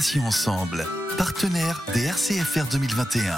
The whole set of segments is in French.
Passions ensemble, partenaire des RCFR 2021.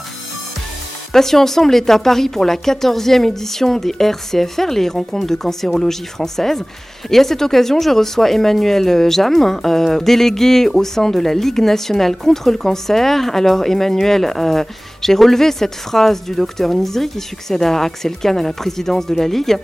Passion Ensemble est à Paris pour la 14e édition des RCFR, les rencontres de cancérologie française. Et à cette occasion, je reçois Emmanuel Jam, euh, délégué au sein de la Ligue nationale contre le cancer. Alors Emmanuel, euh, j'ai relevé cette phrase du docteur Nizri qui succède à Axel Kahn à la présidence de la Ligue.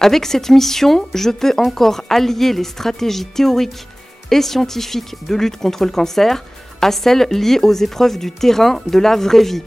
Avec cette mission, je peux encore allier les stratégies théoriques et scientifiques de lutte contre le cancer à celles liées aux épreuves du terrain de la vraie vie.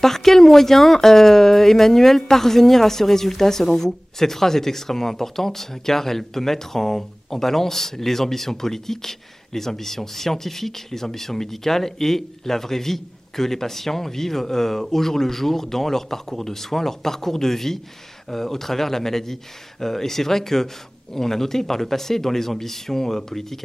Par quels moyens, euh, Emmanuel, parvenir à ce résultat selon vous? Cette phrase est extrêmement importante car elle peut mettre en, balance les ambitions politiques, les ambitions scientifiques, les ambitions médicales et la vraie vie que les patients vivent euh, au jour le jour dans leur parcours de soins, leur parcours de vie euh, au travers la maladie. et c'est vrai que on a noté par le passé dans les ambitions euh, politiques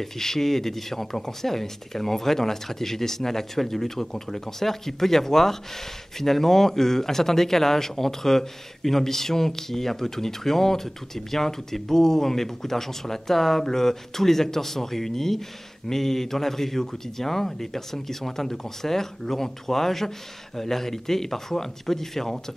affichées des différents plans cancer, et c'est également vrai dans la stratégie décennale actuelle de lutte contre le cancer, qu'il peut y avoir finalement euh, un certain décalage entre une ambition qui est un peu tonitruante, tout est bien, tout est beau, on met beaucoup d'argent sur la table, tous les acteurs sont réunis, mais dans la vraie vie au quotidien, les personnes qui sont atteintes de cancer, leur entourage, euh, la réalité est parfois un petit peu différente.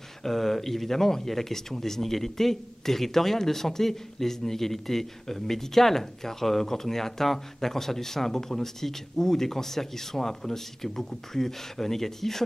évidemment, il y a la question des inégalités territoriales de santé, les inégalités euh, médicales, car euh, quand on est atteint d'un cancer du sein à beau pronostic ou des cancers qui sont à un pronostic beaucoup plus euh, négatif,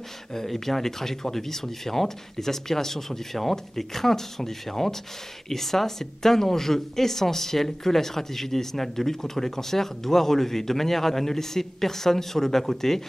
eh bien les trajectoires de vie sont différentes, les aspirations sont différentes, les craintes sont différentes, et ça c'est un enjeu essentiel que la stratégie décennale de lutte contre les cancers doit relever, de manière à ne laisser personne sur le bas-côté.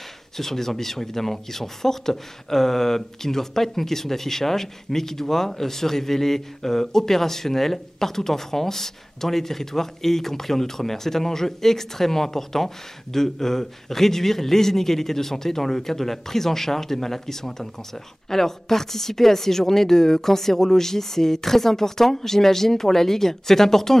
Ce sont des ambitions évidemment qui sont fortes, euh, qui ne doivent pas être une question d'affichage, mais qui doivent euh, se révéler euh, opérationnelles partout en France, dans les territoires et y compris en Outre-mer. C'est un enjeu extrêmement important de réduire les inégalités de santé dans le cadre de la prise en charge des malades qui sont atteints de cancer. Alors, participer à ces journées de cancérologie, c'est très important, j'imagine, pour la Ligue? C'est important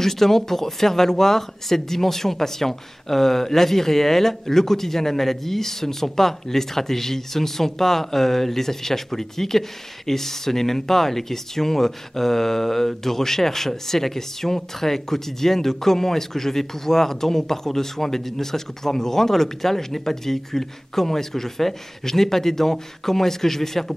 justement pour faire valoir cette dimension patient. la vie réelle, le quotidien de la maladie, ce ne sont pas les stratégies, ce ne sont pas euh, les affichages politiques, et ce n'est même pas les questions euh, euh, de recherche, c'est la question très quotidienne de comment est-ce que je vais pouvoir, dans mon parcours de soins, ben, ne serait-ce que pouvoir me rendre à l'hôpital, je n'ai pas de véhicule, comment est-ce que je fais? Je n'ai pas d'aidants, comment est-ce que je vais faire pour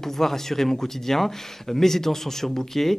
pouvoir assurer mon quotidien? Mes aidants sont surbookés,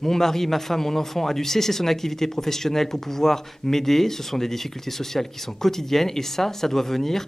mon mari, ma femme, mon enfant a dû cesser son activité professionnelle pour pouvoir m'aider, ce sont des difficultés sociales qui sont quotidiennes, et ça, ça doit venir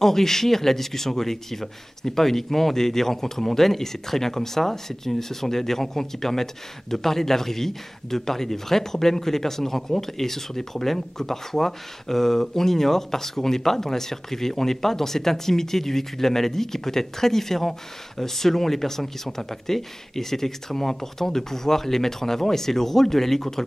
enrichir la discussion collective. Ce n'est pas uniquement des, rencontres mondaines, et c'est très bien comme ça. Une, ce sont des, rencontres qui permettent de parler de la vraie vie, de parler des vrais problèmes que les personnes rencontrent, et ce sont des problèmes que parfois euh, on ignore parce qu'on n'est pas dans la sphère privée, on n'est pas dans cette intimité du vécu de la maladie qui peut être très différent euh, selon les personnes qui sont impactées, et c'est extrêmement important de pouvoir les mettre en avant, et c'est le rôle de la Ligue contre le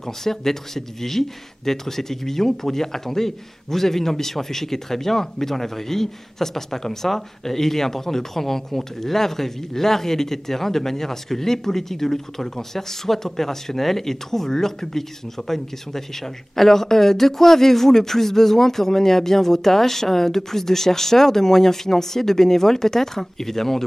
cancer d'être cette vigie, d'être cet aiguillon pour dire attendez, vous avez une ambition affichée qui est très bien, mais dans la vraie vie, ça se passe pas comme ça. Euh, et il est important de prendre en compte la vraie vie, la réalité de terrain, de manière à ce que les politiques de lutte contre le cancer soient opérationnelles et trouvent leur public. Ce ne soit pas une question d'affichage. Alors, euh, de quoi avez-vous le plus besoin pour mener à bien vos tâches euh, De plus de chercheurs, de moyens financiers, de bénévoles peut-être? Évidemment, de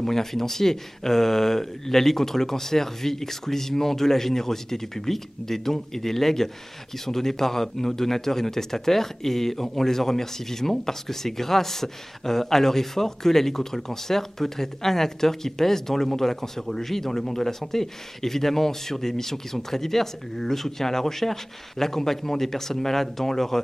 moyens financiers. la Ligue contre le cancer vit exclusivement de la générosité du public, des dons et des legs qui sont donnés par nos donateurs et nos testataires. Et on les en remercie vivement parce que c'est grâce à leur effort que la Ligue contre le cancer peut être un acteur qui pèse dans le monde de la cancérologie, dans le monde de la santé. Évidemment, sur des missions qui sont très diverses, le soutien à la recherche, l'accompagnement des personnes malades dans leur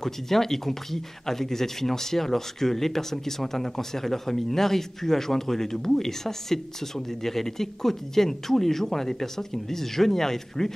quotidien, y compris avec des aides financières lorsque les personnes qui sont atteintes d'un cancer et leur famille n'arrivent plus à joindre les deux bouts. Et ça, ce sont des, réalités quotidiennes. Tous les jours, on a des personnes qui nous disent je n'y arrive plus.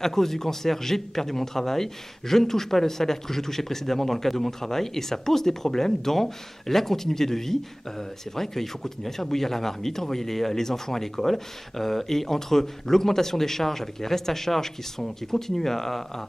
À, cause du cancer, j'ai perdu mon travail. Je ne touche pas le salaire que je touchais précédemment dans le cadre de mon travail. Et ça pose des problèmes dans la continuité de vie, euh, c'est vrai qu'il faut continuer à faire bouillir la marmite, envoyer les, enfants à l'école. Euh, et entre l'augmentation des charges avec les restes à charge qui, sont, qui continuent à,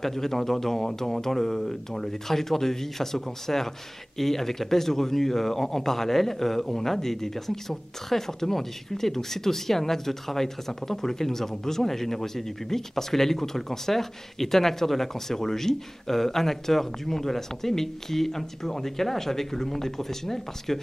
perdurer dans, dans, le, dans les trajectoires de vie face au cancer et avec la baisse de revenus euh, en, parallèle, on a des, personnes qui sont très fortement en difficulté. Donc c'est aussi un axe de travail très important pour lequel nous avons besoin de la générosité du public, parce que la lutte contre le cancer est un acteur de la cancérologie, un acteur du monde de la santé, mais qui est un petit peu en décalage avec le monde des professionnels, parce parce que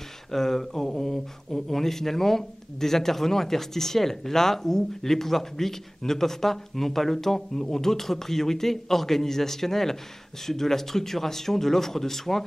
on, est finalement des intervenants interstitiels, là où les pouvoirs publics ne peuvent pas, n'ont pas le temps, ont d'autres priorités organisationnelles, de la structuration de l'offre de soins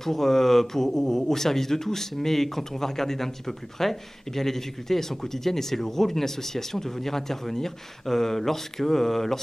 pour, au, service de tous. Mais quand on va regarder d'un petit peu plus près, eh bien, les difficultés elles sont quotidiennes et c'est le rôle d'une association de venir intervenir lorsque,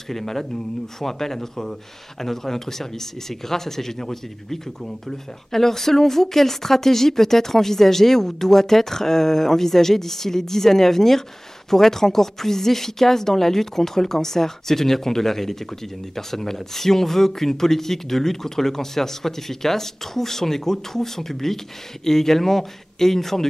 les malades nous, font appel à notre, à notre, à notre service. Et c'est grâce à cette générosité du public qu'on peut le faire. Alors, selon vous, quelle stratégie peut être envisagée ou doit être envisagée d'ici les dix années à venir pour être encore plus efficace dans la lutte contre le cancer C'est tenir compte de la réalité quotidienne des personnes malades. Si on veut qu'une politique de lutte contre le cancer soit efficace, trouve son écho, trouve son public et également ait une forme de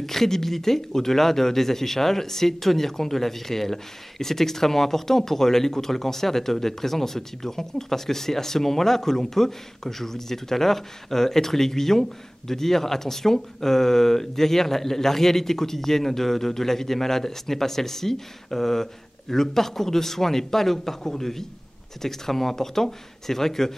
crédibilité au-delà des affichages, c'est tenir compte de la vie réelle. Et c'est extrêmement important pour euh, la lutte contre le cancer d'être présent dans ce type de rencontre parce que c'est à ce moment-là que l'on peut, comme je vous disais tout à l'heure, euh, être l'aiguillon de dire attention, euh, derrière la, réalité quotidienne de, la vie des malades, ce n'est pas celle-ci. Le parcours de soins n'est pas le parcours de vie. C'est extrêmement important. C'est vrai que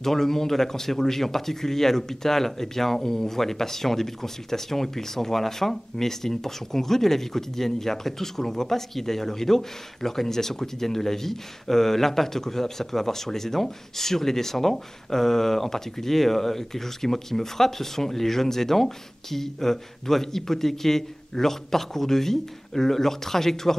dans le monde de la cancérologie, en particulier à l'hôpital, eh bien, on voit les patients en début de consultation et puis ils s'en vont à la fin. Mais c'est une portion congrue de la vie quotidienne. Il y a après tout ce que l'on ne voit pas, ce qui est derrière le rideau, l'organisation quotidienne de la vie, euh, l'impact que ça peut avoir sur les aidants, sur les descendants. Euh, en particulier, euh, quelque chose qui, moi, qui me frappe, ce sont les jeunes aidants qui doivent hypothéquer leur parcours de vie, leur trajectoire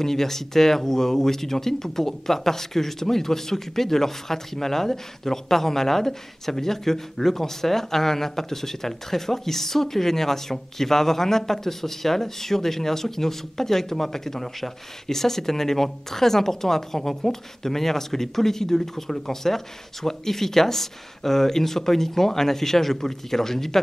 universitaire ou, ou étudiantine, parce que justement, ils doivent s'occuper de leur fratrie malade, de leurs parents malades. Ça veut dire que le cancer a un impact sociétal très fort qui saute les générations, qui va avoir un impact social sur des générations qui ne sont pas directement impactées dans leur chair. Et ça, c'est un élément très important à prendre en compte, de manière à ce que les politiques de lutte contre le cancer soient efficaces euh, et ne soient pas uniquement un affichage politique. Alors je ne dis pas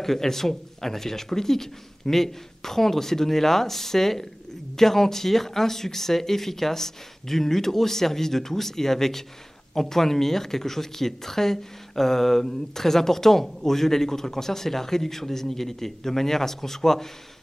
qu'elles sont un affichage politique, mais prendre ces données-là, c'est garantir un succès efficace d'une lutte au service de tous et avec en point de mire quelque chose qui est très, euh, très important aux yeux de la lutte contre le cancer, c'est la réduction des inégalités, de manière à ce qu'on soit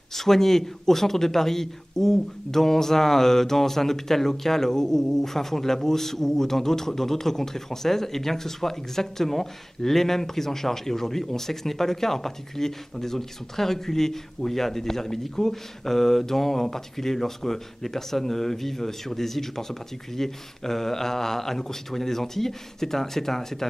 soigner au centre de Paris ou dans un, euh, hôpital local au, fin fond de la Beauce ou dans d'autres, contrées françaises, et eh bien que ce soit exactement les mêmes prises en charge. Et aujourd'hui, on sait que ce n'est pas le cas, en particulier dans des zones qui sont très reculées où il y a des déserts médicaux, euh, en particulier lorsque les personnes euh, vivent sur des îles, je pense en particulier à, nos concitoyens des Antilles. C'est un,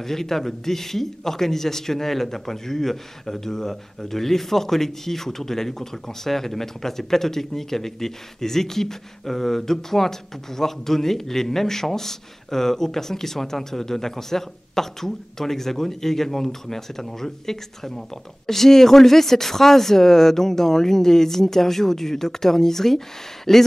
véritable défi organisationnel d'un point de vue de l'effort collectif autour de la lutte contre le cancer et de mettre en place des plateaux techniques avec des, équipes euh, de pointe pour pouvoir donner les mêmes chances euh, aux personnes qui sont atteintes d'un cancer partout dans l'Hexagone et également en Outre-mer. C'est un enjeu extrêmement important. J'ai relevé cette phrase euh, donc dans l'une des interviews du docteur Nizri. Les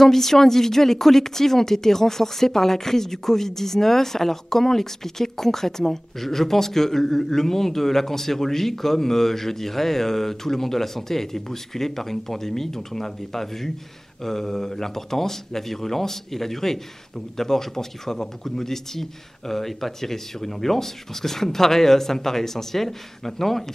ambitions individuelles et collectives ont été renforcées par la crise du Covid-19. Alors comment l'expliquer concrètement? Je, je, pense que le monde de la cancérologie, comme je dirais tout le monde de la santé, a été bousculé par une pandémie dont on n'avait pas vu euh, l'importance, la virulence et la durée. Donc d'abord, je pense qu'il faut avoir beaucoup de modestie euh, et pas tirer sur une ambulance. Je pense que ça me paraît, euh, ça me paraît essentiel. Maintenant, il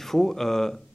faut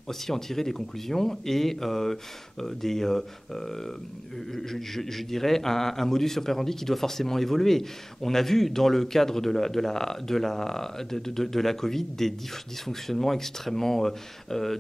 aussi en tirer des conclusions et euh, euh, des, euh, je, dirais, un, modus operandi qui doit forcément évoluer. On a vu dans le cadre de la, de la, de la, de, la Covid des dysfonctionnements extrêmement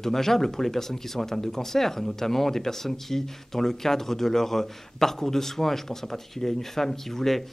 dommageables pour les personnes qui sont atteintes de cancer, notamment des personnes qui, dans le cadre de leur parcours de soins, je pense en particulier à une femme qui voulait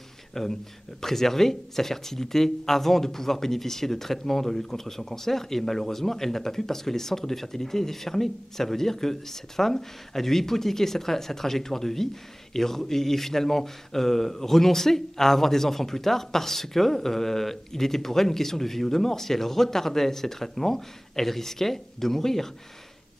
préserver sa fertilité avant de pouvoir bénéficier de traitements de lutte contre son cancer. Et malheureusement, elle n'a pas pu parce que les centres de fertilité étaient fermés. Ça veut dire que cette femme a dû hypothéquer sa, trajectoire de vie et, finalement euh, renoncer à avoir des enfants plus tard parce que euh, il était pour elle une question de vie ou de mort. Si elle retardait ces traitements, elle risquait de mourir.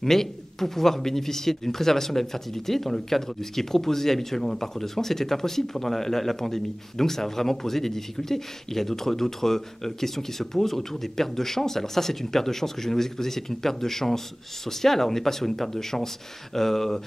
Mais pour pouvoir bénéficier d'une préservation de la fertilité dans le cadre de ce qui est proposé habituellement dans le parcours de soins, c'était impossible pendant la, pandémie. Donc ça a vraiment posé des difficultés. Il y a d'autres euh, questions qui se posent autour des pertes de chance. Alors ça, c'est une perte de chance que je vais vous exposer, c'est une perte de chance sociale. Alors, on n'est pas sur une perte de chance euh,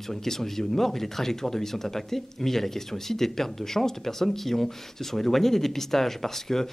sur une question de vie ou de mort, mais les trajectoires de vie sont impactées. Mais il y a la question aussi des pertes de chance de personnes qui se sont éloignées des dépistages parce que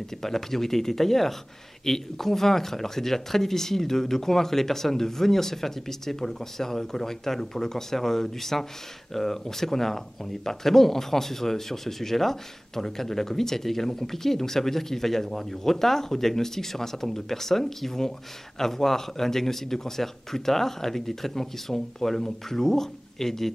n'était pas, la priorité était ailleurs. Et convaincre, alors c'est déjà très difficile de, convaincre les personnes de venir se faire dépister pour le cancer euh, colorectal ou pour le cancer euh, du sein. Euh, on sait qu'on on n'est pas très bon en France sur, ce sujet-là. Dans le cas de la Covid, ça a été également compliqué. Donc ça veut dire qu'il va y avoir du retard au diagnostic sur un certain nombre de personnes qui vont avoir un diagnostic de cancer plus tard, avec des traitements qui sont probablement plus lourds et des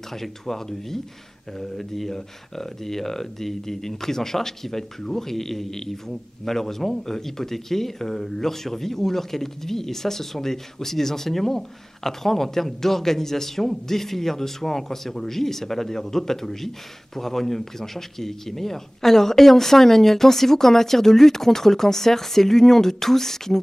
trajectoires de vie des, euh, euh, des, des, une prise en charge qui va être plus lourde et, ils vont malheureusement hypothéquer leur survie ou leur qualité de vie. Et ça, ce sont aussi des enseignements à prendre en termes d'organisation des filières de soins en cancérologie, et ça va là d'ailleurs dans d'autres pathologies, pour avoir une prise en charge qui est, qui est meilleure. Alors, et enfin Emmanuel, pensez-vous qu'en matière de lutte contre le cancer, c'est l'union de tous qui nous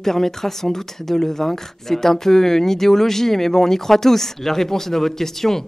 permettra sans doute de le vaincre? C'est un peu une idéologie, mais bon, on y croit tous. La réponse est dans votre question.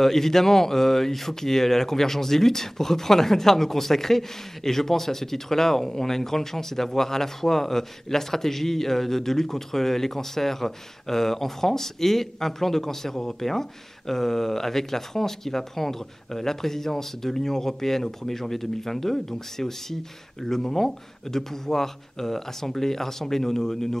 évidemment, il faut qu'il la convergence des luttes, pour reprendre un terme consacré. Et je pense à ce titre-là, on a une grande chance, d'avoir à la fois euh, la stratégie euh, de, lutte contre les cancers euh, en France et un plan de cancer européen. Avec la France qui va prendre la présidence de l'Union européenne au 1er janvier 2022. Donc c'est aussi le moment de pouvoir assembler, rassembler nos,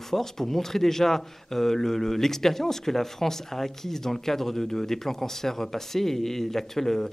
forces pour montrer déjà l'expérience que la France a acquise dans le cadre de, des plans cancer passés et, l'actuelle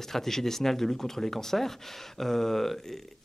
stratégie décennale de lutte contre les cancers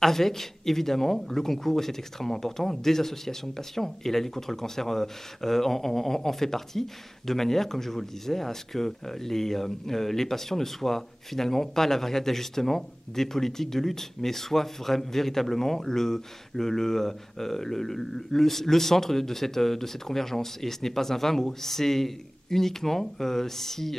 avec évidemment le concours, et c'est extrêmement important, des associations de patients. Et la lutte contre le cancer en, fait partie, de manière, comme je vous le disais, à ce que euh, les, euh, euh, les patients ne soient finalement pas la variable d'ajustement des politiques de lutte, mais soient véritablement le, le, le, le, centre de cette, de cette convergence. Et ce n'est pas un vain mot, c'est uniquement si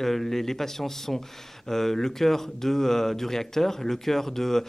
les, patients sont le cœur du réacteur, le cœur de,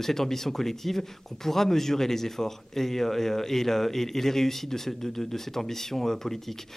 cette ambition collective, qu'on pourra mesurer les efforts et, les réussites de, cette ambition politique.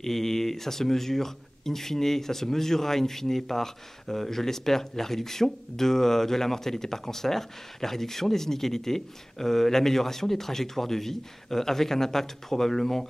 Et ça se mesure in fine, ça se mesurera in fine par, euh, je l'espère, la réduction euh, de, la mortalité par cancer, la réduction des inégalités, euh, l'amélioration des trajectoires de vie, avec un impact probablement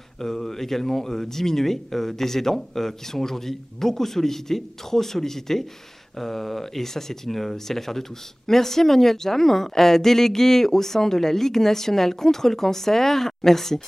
également diminué des aidants, qui sont aujourd'hui beaucoup sollicités, trop sollicités. et ça, c'est l'affaire de tous. Merci Emmanuel Jam, délégué au sein de la Ligue nationale contre le cancer. Merci.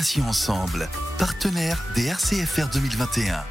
Passion ensemble, partenaire des RCFR 2021.